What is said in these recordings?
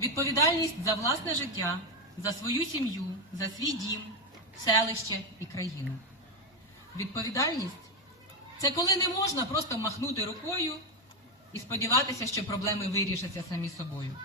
відповідальність за власне життя, за свою сім'ю, за свій дім, селище і країну. Відповідальність це коли не можна просто махнути рукою і сподіватися, що проблеми вирішаться самі собою.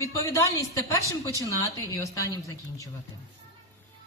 Відповідальність це першим починати і останнім закінчувати.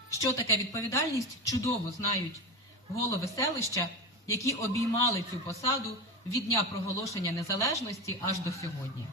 Що таке відповідальність, чудово знають голови селища, які обіймали цю посаду від дня проголошення незалежності аж до сьогодні.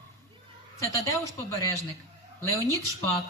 Це Тадеуш Побережник, Леонід Шпак,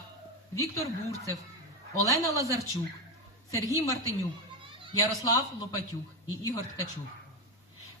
Віктор Бурцев, Олена Лазарчук, Сергій Мартинюк, Ярослав Лопатюк і Ігор Ткачук.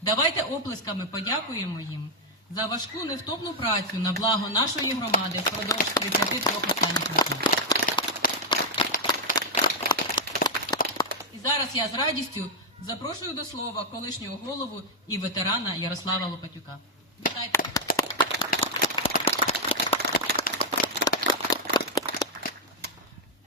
Давайте оплесками подякуємо їм за важку невтомну працю на благо нашої громади впродовж 33 останніх років. І зараз я з радістю запрошую до слова колишнього голову і ветерана Ярослава Лопатюка. Вітайте.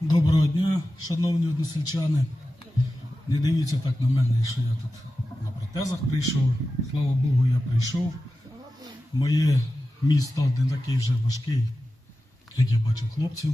Доброго дня, шановні односельчани. Не дивіться так на мене, що я тут на протезах прийшов. Слава Богу, я прийшов. Моє міст став не такий вже важкий, як я бачив хлопців.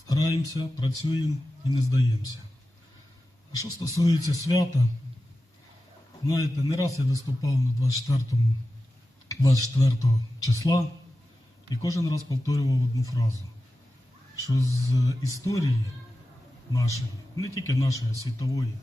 Стараємося, працюємо і не здаємося. А що стосується свята, знаєте, не раз я виступав на 24, 24 числа і кожен раз повторював одну фразу що з історії нашої, не тільки нашої, а світової,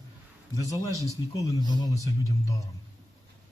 незалежність ніколи не давалася людям даром.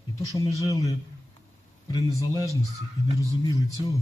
І то, що ми жили при незалежності і не розуміли цього,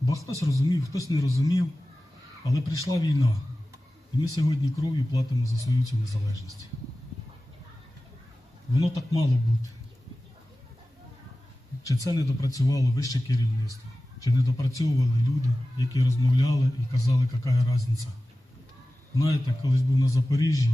бо хтось розумів, хтось не розумів, але прийшла війна. І ми сьогодні кров'ю платимо за свою цю незалежність. Воно так мало бути. Чи це не допрацювало вище керівництво? Чи не допрацьовували люди, які розмовляли і казали, яка різниця? Знаєте, колись був на Запоріжжі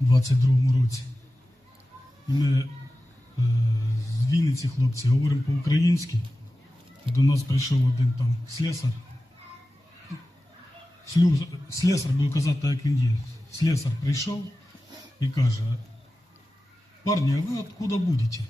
у 22-му році. і Ми е, з Вінниці хлопці говоримо по-українськи. До нас прийшов один там слесар. Слесар, буду казати, як він є. Слесар прийшов і каже: Парні, а ви откуда будете?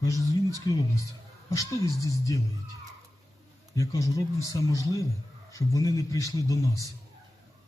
Кажу, з Вінницької області. А що ви здесь делаете? Я кажу, роблю все можливе, щоб вони не прийшли до нас.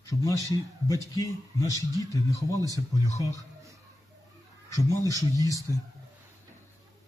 Щоб наші батьки, наші діти не ховалися в полях, щоб мали що їсти,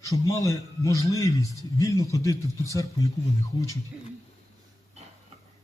щоб мали можливість вільно ходити в ту церкву, яку вони хочуть.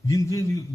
Він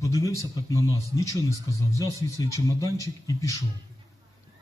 подивився так на нас, нічого не сказав, взяв свій цей чемоданчик і пішов.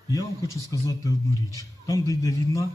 Я вам хочу сказати одну річ: там, де йде війна,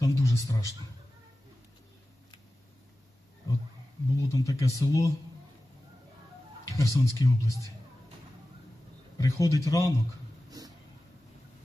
там дуже страшно. Було там таке село в Херсонській області. Приходить ранок,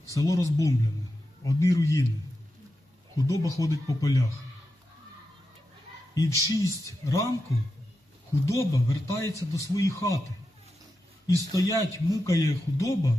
село розбомблене, одні руїни, худоба ходить по полях. І в 6 ранку худоба вертається до своєї хати. І стоять, мукає худоба,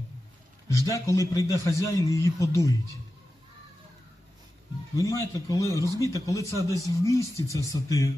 жде, коли прийде хазяїн і її подоїть. Ви маєте, коли розумієте, коли це десь в місті, це все ти,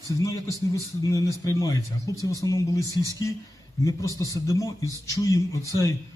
це воно якось не, вис- не, не сприймається. А хлопці в основному були сільські, і ми просто сидимо і чуємо оцей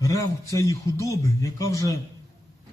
рев цієї худоби, яка вже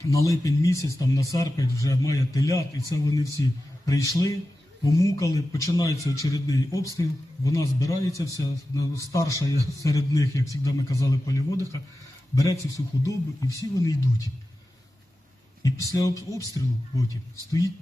на липень місяць, там на серпень вже має телят, і це вони всі прийшли, помукали, починається очередний обстріл, вона збирається вся, старша серед них, як завжди ми казали, поліводиха, бере цю всю худобу і всі вони йдуть. І після обстрілу потім стоїть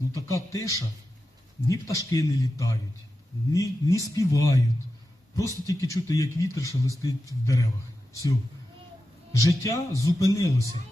ну, така тиша, ні пташки не літають, ні, ні співають. Просто тільки чути, як вітер шелестить в деревах. Все. Життя зупинилося.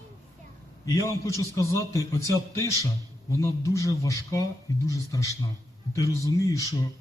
І я вам хочу сказати, оця тиша, вона дуже важка і дуже страшна. І ти розумієш, що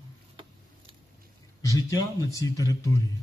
життя на цій території,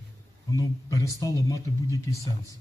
воно перестало мати будь-який сенс.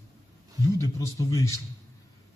Люди просто вийшли.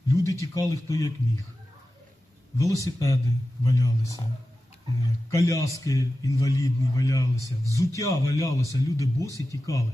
Люди тікали хто як міг. Велосипеди валялися, коляски інвалідні валялися, взуття валялося, люди босі тікали.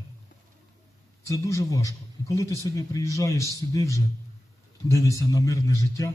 Це дуже важко. І коли ти сьогодні приїжджаєш сюди вже, дивишся на мирне життя,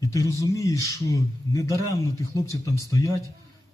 і ти розумієш, що недаремно ті хлопці там стоять,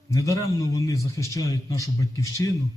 недаремно вони захищають нашу батьківщину.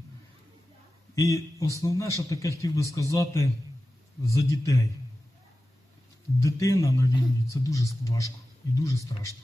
І основне, що таке хотів би сказати за дітей. Дитина на війні це дуже важко і дуже страшно.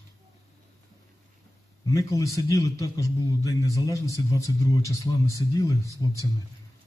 Ми коли сиділи, також був День Незалежності, 22 числа ми сиділи з хлопцями,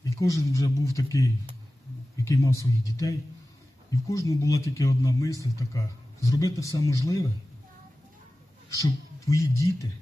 і кожен вже був такий, який мав своїх дітей. І в кожного була тільки одна мисль така: зробити все можливе, щоб твої діти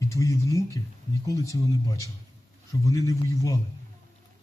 і твої внуки ніколи цього не бачили, щоб вони не воювали,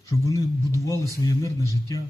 щоб вони будували своє мирне життя,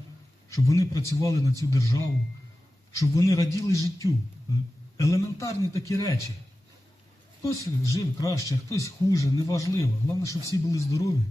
щоб вони працювали на цю державу, щоб вони раділи життю. Елементарні такі речі. Хтось жив краще, хтось хуже, неважливо. Головне, щоб всі були здорові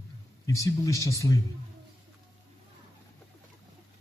і всі були щасливі.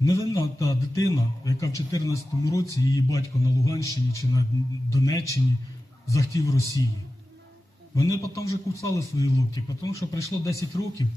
Невинна та дитина, яка в 2014 році її батько на Луганщині чи на Донеччині захотів Росії. Вони потім вже кусали свої локті, тому що пройшло 10 років,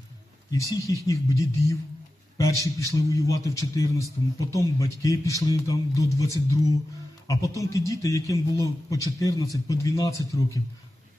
і всіх їхніх дідів перші пішли воювати в 14-му, потім батьки пішли там до 22-го, а потім ті діти, яким було по 14, по 12 років.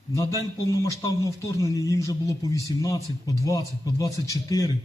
На день повномасштабного вторгнення їм вже було по 18, по 20, по 24.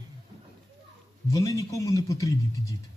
Вони нікому не потрібні, ті діти.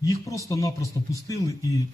Їх просто-напросто пустили і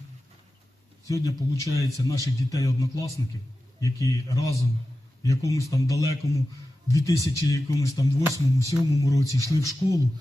сьогодні, виходить, наших дітей-однокласників, які разом в якомусь там далекому 2008-2007 році йшли в школу,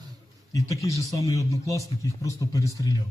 і такий же самий однокласник їх просто перестріляв.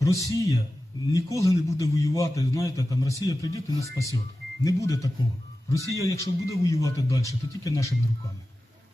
Росія ніколи не буде воювати, знаєте, там Росія прийде і нас спасет. Не буде такого. Росія, якщо буде воювати далі, то тільки нашими руками,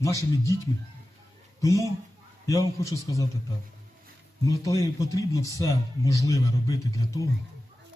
нашими дітьми. Тому я вам хочу сказати так. Ну, потрібно все можливе робити для того,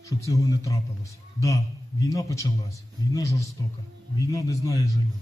щоб цього не трапилось. Так, да, війна почалась, війна жорстока, війна не знає жалю.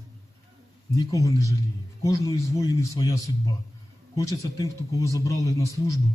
Нікого не жаліє. В кожного із воїнів своя судьба. Хочеться тим, хто кого забрали на службу,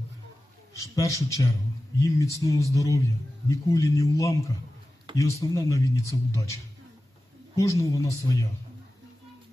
в першу чергу, їм міцного здоров'я, ні кулі, ні уламка. І основне на війні це удача. Кожного вона своя.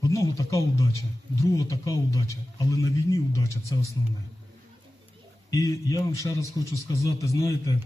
Одного така удача, другого така удача, але на війні удача це основне. І я вам ще раз хочу сказати, знаєте,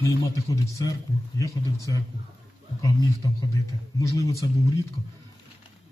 моя мати ходить в церкву, я ходив в церкву, поки міг там ходити. Можливо, це був рідко.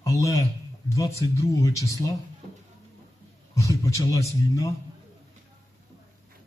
Але 22 числа, коли почалась війна,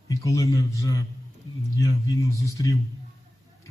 і коли ми вже я війну зустрів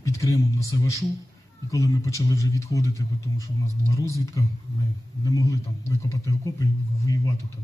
під Кримом на Севашу, і коли ми почали вже відходити, тому що в нас була розвідка, ми не могли там викопати окопи і воювати там.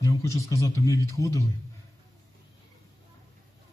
Я вам хочу сказати, ми відходили.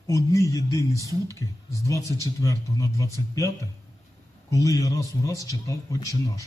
Одні єдині сутки з 24 на 25, коли я раз у раз читав Отче наш.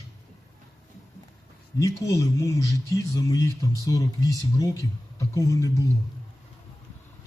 Ніколи в моєму житті за моїх там 48 років такого не було.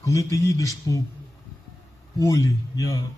Коли ти їдеш по полі, я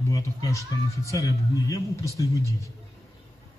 багато кажуть, що там офіцер, я був ні, я був простий водій.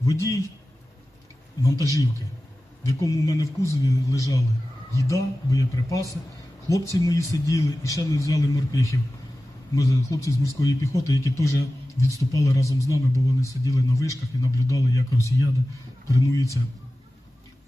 Водій вантажівки, в якому в мене в кузові лежали їда, боєприпаси. Хлопці мої сиділи і ще не взяли морпехів. Ми хлопці з морської піхоти, які теж відступали разом з нами, бо вони сиділи на вишках і наблюдали, як росіяни тренуються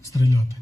стріляти.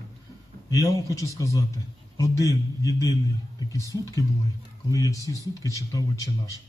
І я вам хочу сказати, один єдиний такі сутки були, коли я всі сутки читав Отче наш.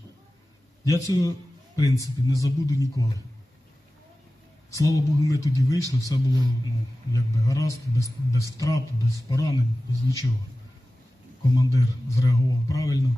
Я цього, в принципі, не забуду ніколи. Слава Богу, ми тоді вийшли, все було ну, якби гаразд, без, без втрат, без поранень, без нічого. Командир зреагував правильно.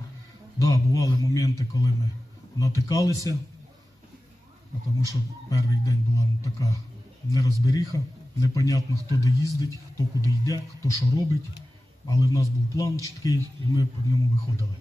Да, бували моменти, коли ми натикалися, тому що перший день була така нерозберіха, непонятно, хто де їздить, хто куди йде, хто що робить. Але в нас був план чіткий, і ми по ньому виходили.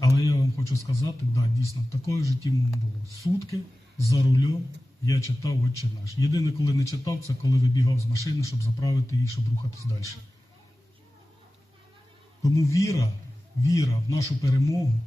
Але я вам хочу сказати, да, дійсно, в такої житті було. Сутки за рулем я читав Отче наш. Єдине, коли не читав, це коли вибігав з машини, щоб заправити її, щоб рухатись далі. Тому віра, віра в нашу перемогу,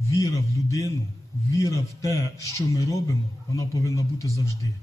віра в людину, віра в те, що ми робимо, вона повинна бути завжди.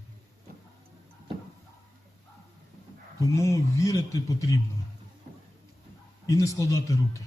Тому вірити потрібно і не складати руки.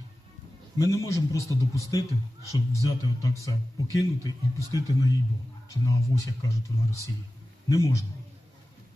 Ми не можемо просто допустити, щоб взяти отак все, покинути і пустити на їй Бог, чи на авось, як кажуть на Росії. Не можна.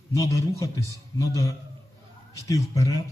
Треба рухатись, треба йти вперед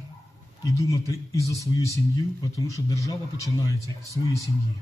і думати і за свою сім'ю, тому що держава починається з своєї сім'ї.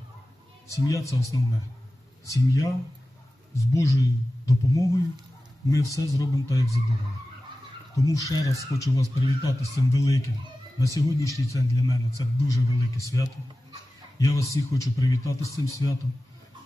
Сім'я це основне. Сім'я з Божою допомогою ми все зробимо так, як задумали. Тому ще раз хочу вас привітати з цим великим. На сьогоднішній день для мене це дуже велике свято. Я вас всіх хочу привітати з цим святом.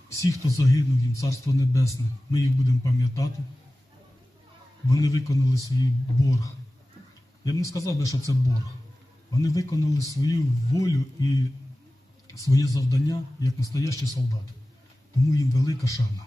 Всі, хто загинув, їм царство небесне, ми їх будемо пам'ятати. вони виконали свій борг. Я б не сказав би, що це борг. Вони виконали свою волю і своє завдання як настоящі солдати. Тому їм велика шана.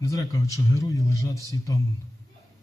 Не зря кажуть, що герої лежать всі там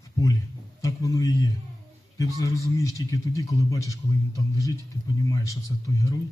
в полі. Так воно і є. Ти це розумієш тільки тоді, коли бачиш, коли він там лежить, і ти розумієш, що це той герой,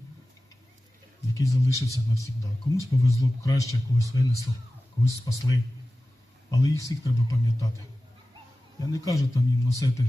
який залишився навсігда. Комусь повезло краще, когось винесло, когось спасли. Але їх всіх треба пам'ятати. Я не кажу там їм носити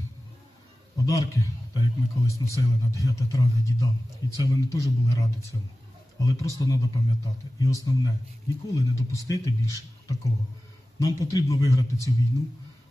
подарки, так як ми колись носили на 9 травня дідам. І це вони теж були раді цьому. Але просто треба пам'ятати. І основне, ніколи не допустити більше такого. Нам потрібно виграти цю війну,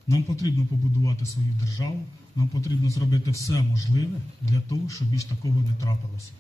нам потрібно побудувати свою державу, нам потрібно зробити все можливе для того, щоб більш такого не трапилося.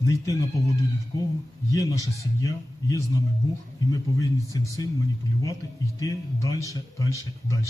Не йти на поводу ні в кого, є наша сім'я, є з нами Бог, і ми повинні цим всім маніпулювати і йти далі, далі далі.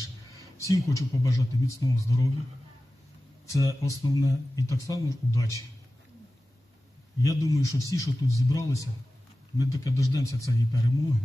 Всім хочу побажати міцного здоров'я. Це основне і так само ж удачі. Я думаю, що всі, що тут зібралися, ми таки дождемося цієї перемоги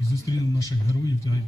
і зустрінемо наших героїв, та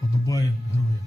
подобає героям.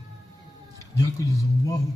Дякую за увагу.